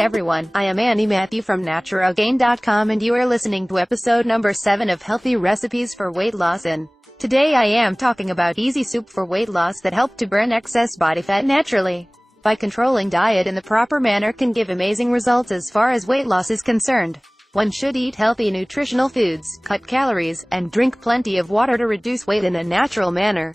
everyone, I am Annie Matthew from NaturoGain.com and you are listening to episode number 7 of Healthy Recipes for Weight Loss and today I am talking about easy soup for weight loss that help to burn excess body fat naturally. By controlling diet in the proper manner can give amazing results as far as weight loss is concerned. One should eat healthy nutritional foods, cut calories, and drink plenty of water to reduce weight in a natural manner.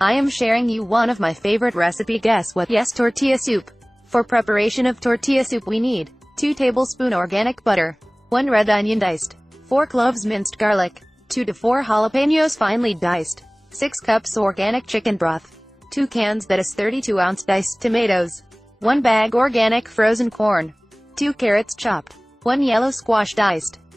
I am sharing you one of my favorite recipe guess what yes tortilla soup. For preparation of tortilla soup we need 2 tablespoon organic butter, 1 red onion diced, 4 cloves minced garlic, 2 to 4 jalapenos finely diced, 6 cups organic chicken broth, 2 cans that is 32 ounce diced tomatoes, 1 bag organic frozen corn, 2 carrots chopped, 1 yellow squash diced,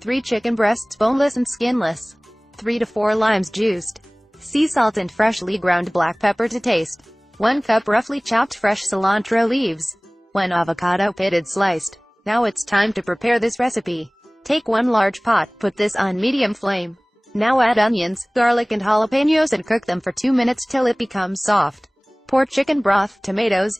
3 chicken breasts boneless and skinless, 3 to 4 limes juiced, sea salt and freshly ground black pepper to taste, 1 cup roughly chopped fresh cilantro leaves. 1 avocado pitted sliced. Now it's time to prepare this recipe. Take one large pot, put this on medium flame. Now add onions, garlic and jalapenos and cook them for 2 minutes till it becomes soft. Pour chicken broth, tomatoes,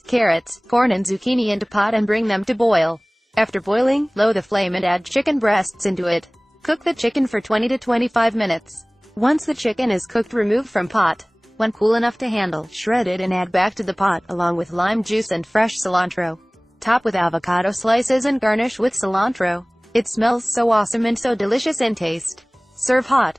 carrots, corn and zucchini into pot and bring them to boil. After boiling, lower the flame and add chicken breasts into it. Cook the chicken for 20 to 25 minutes. Once the chicken is cooked remove from pot. When cool enough to handle, shred it and add back to the pot, along with lime juice and fresh cilantro. Top with avocado slices and garnish with cilantro. It smells so awesome and so delicious in taste. Serve hot.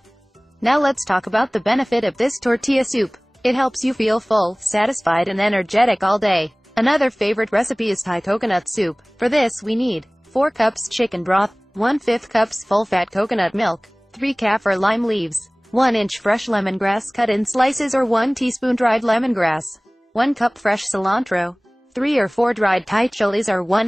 Now let's talk about the benefit of this tortilla soup. It helps you feel full, satisfied and energetic all day. Another favorite recipe is Thai coconut soup. For this we need 4 cups chicken broth, 1 5 cups full-fat coconut milk, 3 kaffir lime leaves, 1 inch fresh lemongrass cut in slices or 1 teaspoon dried lemongrass, 1 cup fresh cilantro, 3 or 4 dried Thai chilies or 1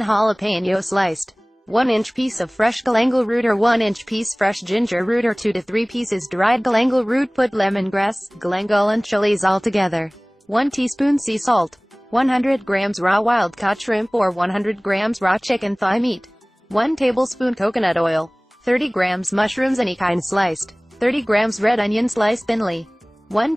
jalapeno sliced, 1 inch piece of fresh galangal root or 1 inch piece fresh ginger root or 2 to 3 pieces dried galangal root. Put lemongrass, galangal and chilies all together, 1 teaspoon sea salt, 100 grams raw wild-caught shrimp or 100 grams raw chicken thigh meat, 1 tablespoon coconut oil, 30 grams mushrooms any kind sliced, 30 grams red onion sliced thinly, 1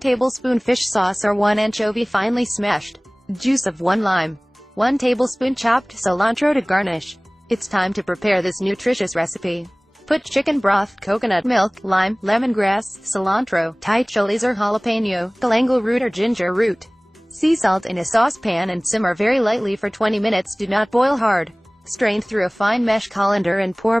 tablespoon fish sauce or 1 anchovy finely smashed, juice of 1 lime, 1 tablespoon chopped cilantro to garnish. It's time to prepare this nutritious recipe. Put chicken broth, coconut milk, lime, lemongrass, cilantro, Thai chilies or jalapeno, galangal root or ginger root. Sea salt in a saucepan and simmer very lightly for 20 minutes do not boil hard. Strain through a fine mesh colander and pour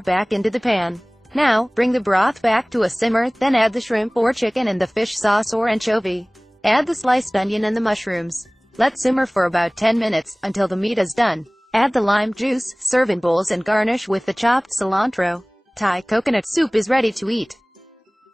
back into the pan. Now, bring the broth back to a simmer, then add the shrimp or chicken and the fish sauce or anchovy. Add the sliced onion and the mushrooms. Let simmer for about 10 minutes, until the meat is done. Add the lime juice, serve in bowls and garnish with the chopped cilantro. Thai coconut soup is ready to eat.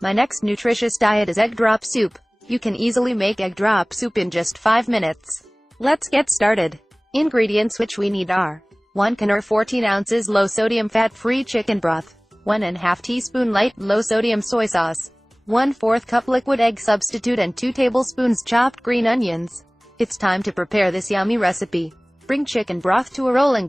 My next nutritious diet is egg drop soup. You can easily make egg drop soup in just 5 minutes. Let's get started. Ingredients which we need are 1 can or 14 ounces low sodium fat-free chicken broth, 1 and half teaspoon light, low-sodium soy sauce, 1 4th cup liquid egg substitute and 2 tablespoons chopped green onions. It's time to prepare this yummy recipe. Bring chicken broth to a rolling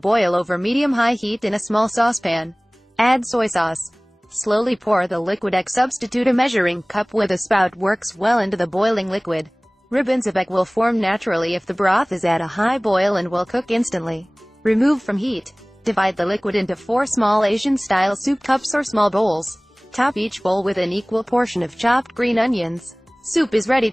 boil over medium-high heat in a small saucepan. Add soy sauce. Slowly pour the liquid egg substitute a measuring cup with a spout works well into the boiling liquid. Ribbons of egg will form naturally if the broth is at a high boil and will cook instantly. Remove from heat. Divide the liquid into four small Asian-style soup cups or small bowls. Top each bowl with an equal portion of chopped green onions. Soup is ready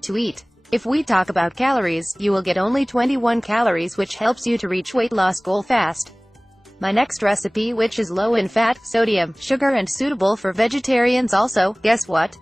to eat. If we talk about calories, you will get only 21 calories which helps you to reach weight loss goal fast. My next recipe which is low in fat, sodium, sugar and suitable for vegetarians also, guess what?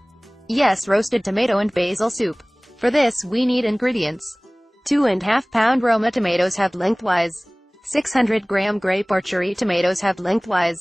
Yes, roasted tomato and basil soup. For this, we need ingredients. Two and half pound Roma tomatoes halved lengthwise. 600 gram grape or cherry tomatoes halved lengthwise.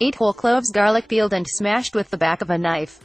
8 whole cloves garlic peeled and smashed with the back of a knife.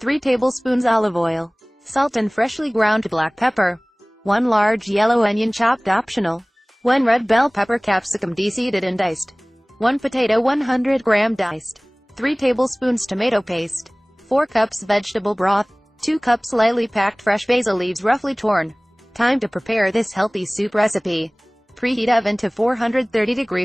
3 tablespoons olive oil. Salt and freshly ground black pepper. 1 large yellow onion chopped optional. 1 red bell pepper capsicum deseeded and diced. 1 potato 100 gram diced. 3 tablespoons tomato paste. 4 cups vegetable broth. 2 cups lightly packed fresh basil leaves roughly torn. Time to prepare this healthy soup recipe. Preheat oven to 430 degree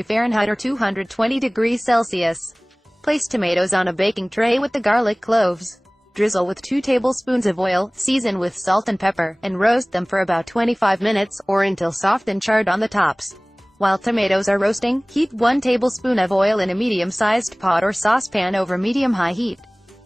Fahrenheit or 220 degrees Celsius. Place tomatoes on a baking tray with the garlic cloves. Drizzle with 2 tablespoons of oil, season with salt and pepper, and roast them for about 25 minutes, or until soft and charred on the tops. While tomatoes are roasting, heat 1 tablespoon of oil in a medium-sized pot or saucepan over medium-high heat.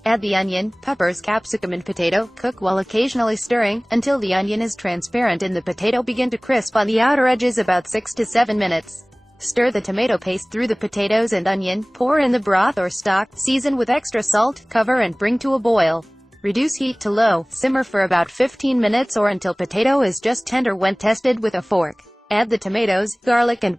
Add the onion, peppers, capsicum and potato, cook while occasionally stirring, until the onion is transparent and the potato begin to crisp on the outer edges about 6 to 7 minutes. Stir the tomato paste through the potatoes and onion, pour in the broth or stock, season with extra salt, cover and bring to a boil. Reduce heat to low, simmer for about 15 minutes or until potato is just tender when tested with a fork. Add the tomatoes, garlic and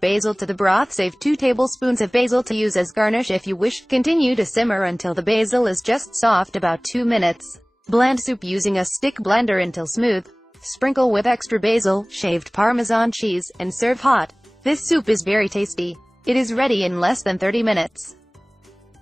basil to the broth. Save 2 tablespoons of basil to use as garnish if you wish. Continue to simmer until the basil is just soft about 2 minutes. Blend soup using a stick blender until smooth. Sprinkle with extra basil, shaved Parmesan cheese, and serve hot. This soup is very tasty. It is ready in less than 30 minutes.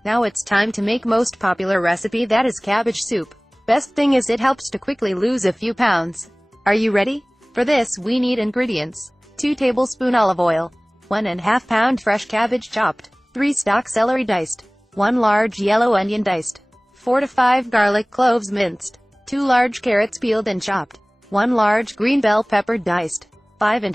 Now it's time to make most popular recipe that is cabbage soup. Best thing is it helps to quickly lose a few pounds. Are you ready? For this we need ingredients. 2 tablespoon olive oil, 1 and half pound fresh cabbage chopped, 3 stalk celery diced, 1 large yellow onion diced, 4 to 5 garlic cloves minced, 2 large carrots peeled and chopped, 1 large green bell pepper diced, 5 and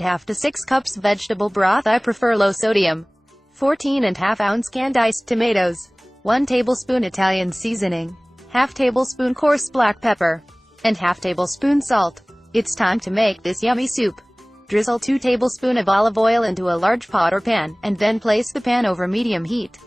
half to 6 cups vegetable broth I prefer low sodium, 14 and half ounce canned diced tomatoes, 1 tablespoon Italian seasoning, half tablespoon coarse black pepper, and half tablespoon salt. It's time to make this yummy soup. Drizzle 2 tablespoon of olive oil into a large pot or pan, and then place the pan over medium heat.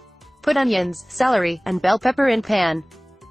Put onions, celery, and bell pepper in pan.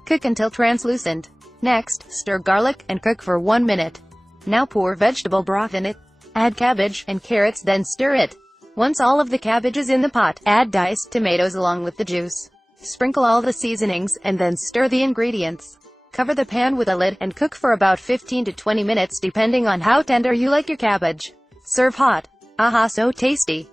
Cook until translucent. Next, stir garlic, and cook for 1 minute. Now pour vegetable broth in it. Add cabbage and carrots then stir it. Once all of the cabbage is in the pot, add diced tomatoes along with the juice. Sprinkle all the seasonings, and then stir the ingredients. Cover the pan with a lid, and cook for about 15 to 20 minutes depending on how tender you like your cabbage. Serve hot. Aha so tasty.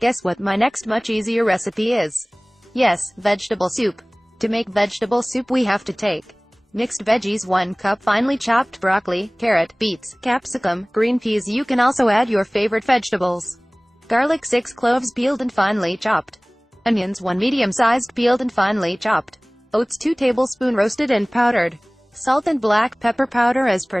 Guess what my next much easier recipe is? Yes, vegetable soup. To make vegetable soup we have to take mixed veggies 1 cup finely chopped broccoli, carrot, beets, capsicum, green peas you can also add your favorite vegetables. Garlic 6 cloves peeled and finely chopped. Onions 1 medium-sized peeled and finely chopped. Oats 2 tablespoon roasted and powdered. Salt and black pepper powder as per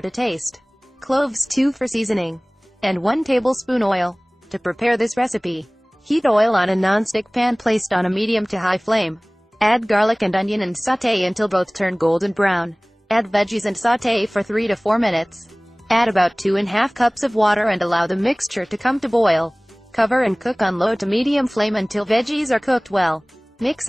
to taste. Cloves 2 for seasoning and 1 tablespoon oil. To prepare this recipe, heat oil on a non-stick pan placed on a medium to high flame. Add garlic and onion and sauté until both turn golden brown. Add veggies and sauté for 3 to 4 minutes. Add about 2 and half cups of water and allow the mixture to come to boil. Cover and cook on low to medium flame until veggies are cooked well. Mix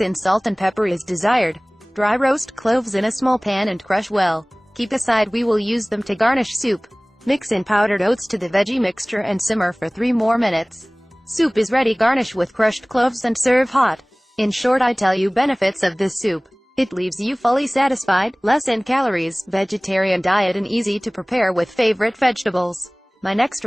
in salt and pepper as desired. Dry roast cloves in a small pan and crush well. Keep aside we will use them to garnish soup. Mix in powdered oats to the veggie mixture and simmer for 3 more minutes. Soup is ready garnish with crushed cloves and serve hot. In short I tell you benefits of this soup. It leaves you fully satisfied, less in calories, vegetarian diet and easy to prepare with favorite vegetables. My next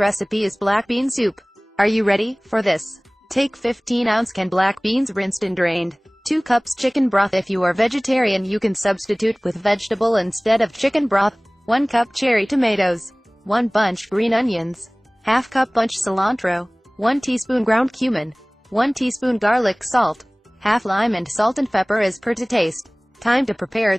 recipe is black bean soup. Are you ready for this? Take 15 ounce can black beans rinsed and drained. 2 cups chicken broth if you are vegetarian you can substitute with vegetable instead of chicken broth. 1 cup cherry tomatoes. 1 bunch green onions, half cup bunch cilantro, 1 teaspoon ground cumin, 1 teaspoon garlic salt, half lime and salt and pepper as per to taste. Time to prepare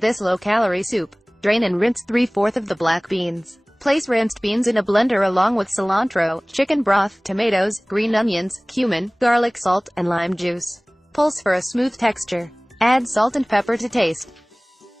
this low-calorie soup. Drain and rinse 3 4 of the black beans. Place rinsed beans in a blender along with cilantro, chicken broth, tomatoes, green onions, cumin, garlic salt, and lime juice. Pulse for a smooth texture. Add salt and pepper to taste.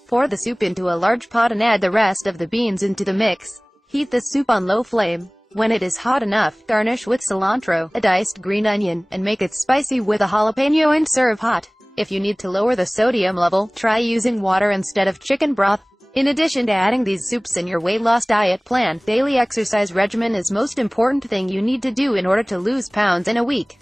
Pour the soup into a large pot and add the rest of the beans into the mix. Heat the soup on low flame. When it is hot enough, garnish with cilantro, a diced green onion, and make it spicy with a jalapeno and serve hot. If you need to lower the sodium level, try using water instead of chicken broth. In addition to adding these soups in your weight loss diet plan, daily exercise regimen is most important thing you need to do in order to lose pounds in a week.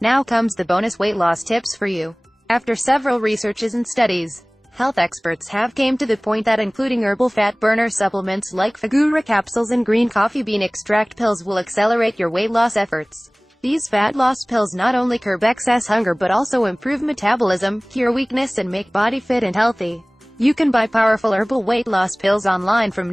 Now comes the bonus weight loss tips for you. After several researches and studies, Health experts have came to the point that including herbal fat burner supplements like Figura capsules and green coffee bean extract pills will accelerate your weight loss efforts. These fat loss pills not only curb excess hunger but also improve metabolism, cure weakness and make body fit and healthy. You can buy powerful herbal weight loss pills online from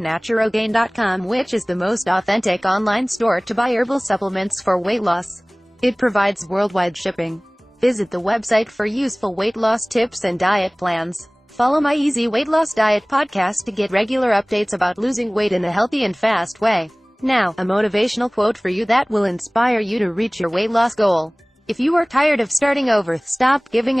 NaturoGain.com which is the most authentic online store to buy herbal supplements for weight loss. It provides worldwide shipping. Visit the website for useful weight loss tips and diet plans. Follow my Easy Weight Loss Diet podcast to get regular updates about losing weight in a healthy and fast way. Now, a motivational quote for you that will inspire you to reach your weight loss goal. If you are tired of starting over, stop giving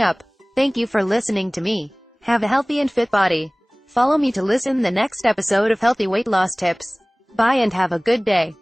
up. Thank you for listening to me. Have a healthy and fit body. Follow me to listen the next episode of Healthy Weight Loss Tips. Bye and have a good day.